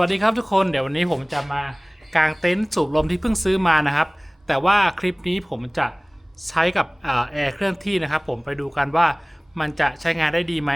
วัสดีครับทุกคนเดี๋ยววันนี้ผมจะมากางเต็นท์สูบลมที่เพิ่งซื้อมานะครับ แต่ว่าคลิปนี้ผมจะใช้กับแอร์เคลื่อนที่นะครับ ผมไปดูกันว่ามันจะใช้งานได้ดีไหม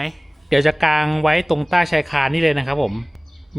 เดี๋ยวจะกางไว้ตรงใต้ชายคานี่เลยนะครับ ผม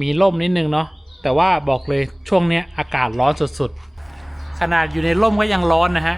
มีร่มนิดนึงเนาะแต่ว่าบอกเลยช่วงนี้อากาศร้อนสุดๆ ขนาดอยู่ในร่มก็ยังร้อนนะฮะ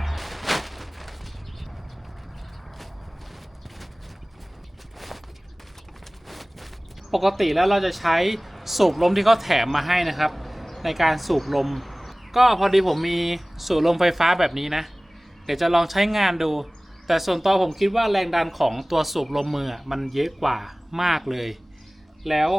ปกติแล้วเราจะใช้ สูบลมที่เขาแถมมาให้นะครับ ในการสูบลม ก็พอดีผมมีสูบลมไฟฟ้าแบบนี้นะ เดี๋ยวจะลองใช้งานดู แต่ส่วนตัวผมคิดว่าแรงดันของตัวสูบลมมือมันเยอะกว่ามากเลย แล้ว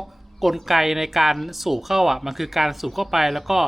กลไกในการสูบเข้าอะ มันคือการสูบเข้าไปแล้วก็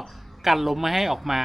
กันลมไม่ให้ออกมา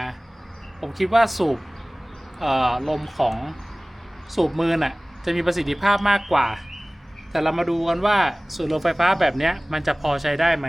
ผมคิดว่าสูบลมของสูบมือน่ะจะมีประสิทธิภาพมากกว่า แต่เรามาดูกันว่าสูบลมไฟฟ้าแบบเนี้ยมันจะพอใช้ได้ไหม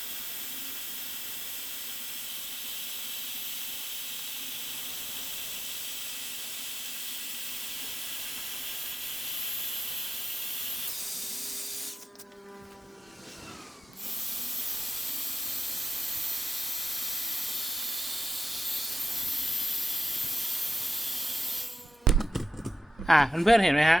อ่าเพื่อนๆเห็นไหมฮะ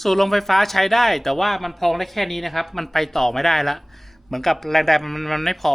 สูบลมไฟฟ้าใช้ได้ แต่ว่ามันพองได้แค่นี้นะครับ มันไปต่อไม่ได้ละ เหมือนกับแรงดันมันมันไม่พอ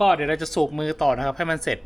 ก็เดี๋ยวเราจะสูบมือต่อนะครับ ให้มันเสร็จ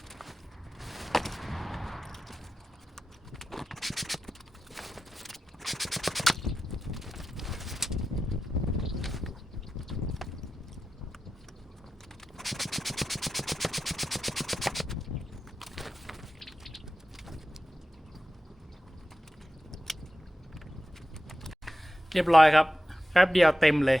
เรียบร้อยครับแป๊บเดียวเต็มเลย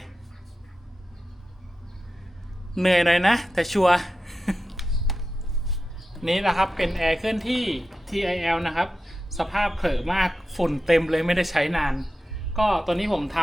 เหนื่อยหน่อยนะ แต่ชัวร์นี้นะครับเป็นแอร์เคลื่อนที่ TIL นะครับ สภาพเผลอมากฝุ่นเต็มเลยไม่ได้ใช้นาน ก็ตัวนี้ผมท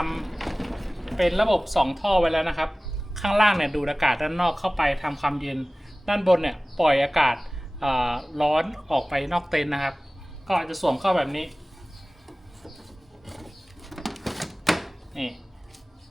ำเป็นระบบ 2 ท่อไว้แล้วนะครับ ข้างล่างเนี่ยดูดอากาศด้านนอกเข้าไปทำความเย็น ด้านบนเนี่ยปล่อยอากาศอ่าร้อนออกไปนอกเต็นท์นะครับ ก็จะสวมเข้าแบบนี้ นี่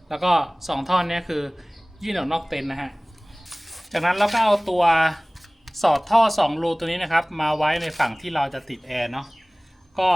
แล้วก็สองท่อนนี้คือยื่นออกนอกเต็นท์นะฮะ จากนั้นเราก็เอาตัวสอดท่อสองรูตัวนี้นะครับ มาไว้ในฝั่งที่เราจะติดแอร์เนาะก็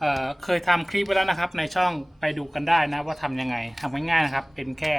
เเคยทำคลิปไว้แล้วนะครับในช่องไปดูกันได้นะว่าทำยังไงทำง่ายๆนะครับ เป็นแค่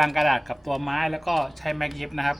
ลังกระดาษกับตัวไม้แล้วก็ใช้แม็กเย็บนะครับ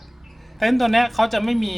เต็นท์ตัวนี้เขาจะไม่มี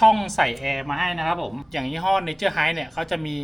ช่องใส่แอร์มาให้นะครับผมอย่างยี่ห้อ Nature High เนี่ยเขาจะมี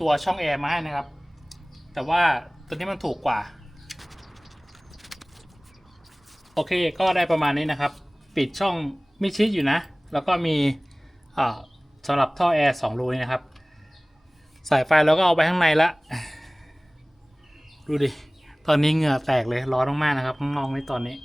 ตัวช่องแอร์มาให้นะครับ แต่ว่า ตัวนี้มันถูกกว่า โอเคก็ได้ประมาณนี้นะครับ ปิดช่องมิชิดอยู่นะ แล้วก็มีสำหรับท่อแอร์สองรูนี่นะครับ สายไฟเราก็เอาไปข้างในละ ดูดิ ตอนนี้เหงื่อแตกเลยร้อนมากๆนะครับข้างนอกในตอนนี้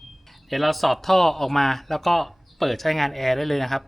เดี๋ยวเราสอดท่อออกมาแล้วก็เปิดใช้งานแอร์ได้เลยนะครับ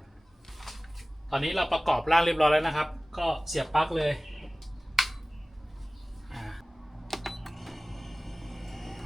ตอนนี้เราประกอบร่างเรียบร้อยแล้วนะครับ ก็เสียบปลั๊กเลย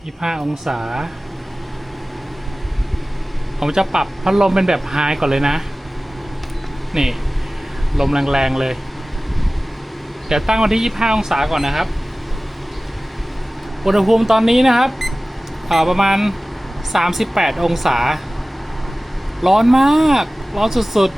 ยี่ห้าองศา ผมจะปรับพัดลมเป็นแบบไฮก่อนเลยนะ นี่ ลมแรงๆเลย เดี๋ยวตั้งไวันที่ 25 องศาก่อนนะครับ อุณหภูมิตอนนี้นะครับอ่าประมาณ 38 องศา ร้อนมาก ร้อนสุด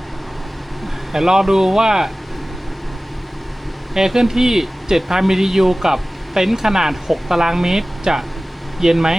ๆ แต่รอดูว่าแอร์เคลื่อนที่7,000 BTU กับเต็นท์ขนาด 6 ตารางเมตรจะ เย็นไหม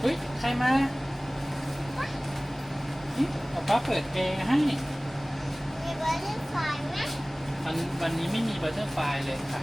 เฮ้ย ใครมาหึป๊าป๊าเปิดเพลงให้ มีบัตเตอร์ไฟไหมวันวันนี้ไม่มีบัตเตอร์ไฟเลยค่ะ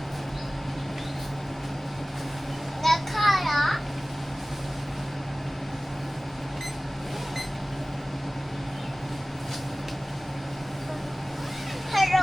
แล้วข้าวเหรอฮัลโหล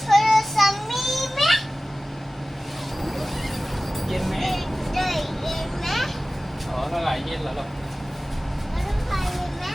โทรศัพท์มีไหม เย็นไหม ได้ได้ยินไหม อ๋อละลายเย็นแล้วหรอ บัตเตอร์ไฟมีไหม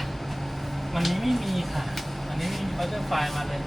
วันนี้ไม่มีค่ะ วันนี้ ไม่มีบัตเตอร์ไฟมาเลย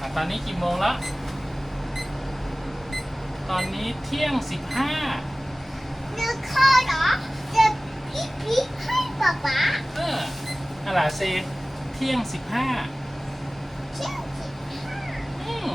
อะตอนนี้กี่โมงแล้ว ตอนนี้เที่ยงสิบห้าเนื้อข้าวเหรอจะพี่พี่ให้ป๊าป๊าเอออะไรเซเที่ยงสิบห้าเที่ยงสิบห้าอืม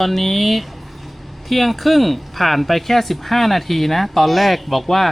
ตอนนี้เที่ยงครึ่งผ่านไปแค่ 15 นาทีนะ ตอนแรกบอกว่า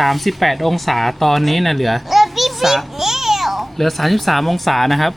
38 องศาตอนนี้นะเหลือแล้วพี่พี่สามเนี่ยเหลือ 33 องศานะครับ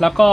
แล้วก็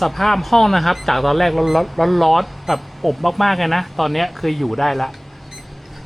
สภาพห้องนะครับ จากตอนแรกร้อนร้อนร้อนๆแบบอบมากๆเลยนะ ตอนเนี้ยคืออยู่ได้ละ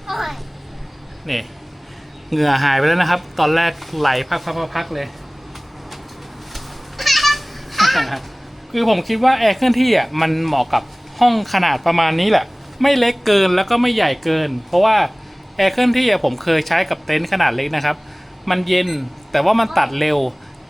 โอ้ยนี่เหงื่อหายไปแล้วนะครับ ตอนแรกไหลพักๆๆๆเลย คือผมคิดว่าแอร์เคลื่อนที่อะมันเหมาะกับห้องขนาดประมาณนี้แหละ ไม่เล็กเกินแล้วก็ไม่ใหญ่เกิน เพราะว่าแอร์เคลื่อนที่อะผมเคยใช้กับเต็นท์ขนาดเล็กนะครับ มันเย็นแต่ว่ามันตัดเร็ว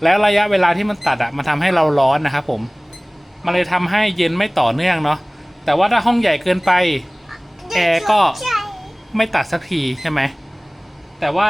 แล้วระยะเวลาที่มันตัดอะมันทำให้เราร้อนนะครับผม มันเลยทำให้เย็นไม่ต่อเนื่องเนาะแต่ว่าถ้าห้องใหญ่เกินไปแอร์ก็ไม่ตัดสักทีใช่ไหมแต่ว่า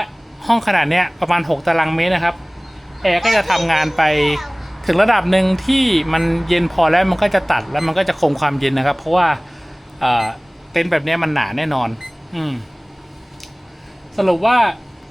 ห้องขนาดเนี้ยประมาณ 6 ตารางเมตรนะครับ แอร์ก็จะทำงานไป ถึงระดับหนึ่งที่มันเย็นพอแล้วมันก็จะตัดแล้วมันก็จะคงความเย็นนะครับ เพราะว่าเต็นท์แบบนี้มันหนาแน่นอน อืมสรุปว่า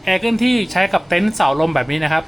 แอร์เคลื่อนที่ใช้กับเต็นท์เสาลมแบบนี้นะครับ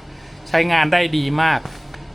ใช้งานได้ดีมาก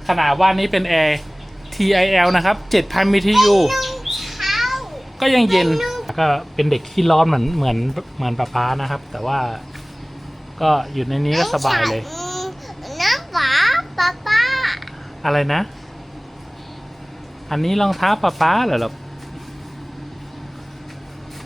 ขนาดว่านี้เป็นแอร์ TIL นะครับ 7,000 BTU ก็ยังเย็นก็เป็นเด็กขี้ร้อนเหมือนเหมือนเหมือนป้าป้านะครับ แต่ว่าก็อยู่ในนี้ก็สบายเลย อืมน้ำป๋าป๊าป๊า อะไรนะ อันนี้รองเท้าป้าป้าเหรอลูก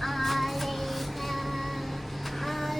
อะไรกันอะไร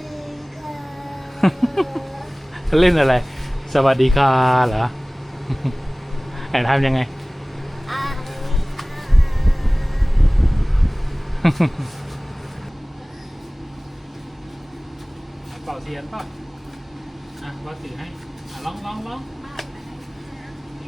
กันเล่นอะไร สวัสดีค่ะเหรอไหนทำยังไง เป่าเทียนป่ะ อะว่าถือให้ อะร้องร้องร้อง Happy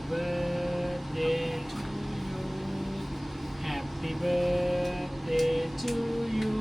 birthday to you Happy birthday to you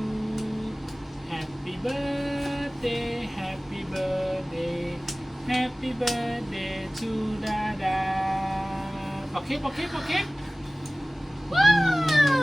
Happy birthday Happy birthday Happy birthday to ดาดาปอกเค้กปอกเค้กปอกเค้กว้าว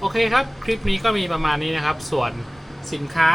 โอเคครับ คลิปนี้ก็มีประมาณนี้นะครับ ส่วนสินค้า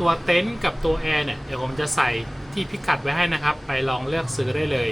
ตัวเต็นท์กับตัวแอร์เนี่ย เดี๋ยวผมจะใส่ ที่พิกัดไว้ให้นะครับ ไปลองเลือกซื้อได้เลย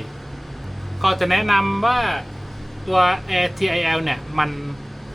ก็จะแนะนำว่าตัว Air TIL เนี่ย มัน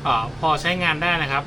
อพอใช้งานได้นะครับ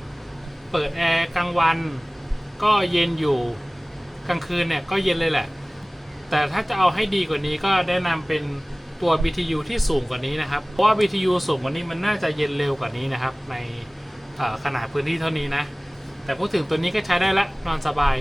เปิดแอร์กลางวันก็เย็นอยู่กลางคืนเนี่ยก็เย็นเลยแหละ แต่ถ้าจะเอาให้ดีกว่านี้ก็แนะนำเป็นตัว BTU ที่สูงกว่านี้นะครับ เพราะว่า BTU สูงกว่านี้มันน่าจะเย็นเร็วกว่านี้นะครับ ในขนาดพื้นที่เท่านี้นะ แต่พูดถึงตัวนี้ก็ใช้ได้ละนอนสบาย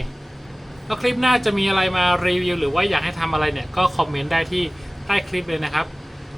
แล้วคลิปหน้าจะมีอะไรมารีวิว หรือว่าอยากให้ทำอะไรเนี่ยก็คอมเมนต์ได้ที่ใต้คลิปเลยนะครับ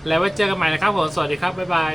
แล้วไว้เจอกันใหม่นะครับผมสวัสดีครับบ๊ายบาย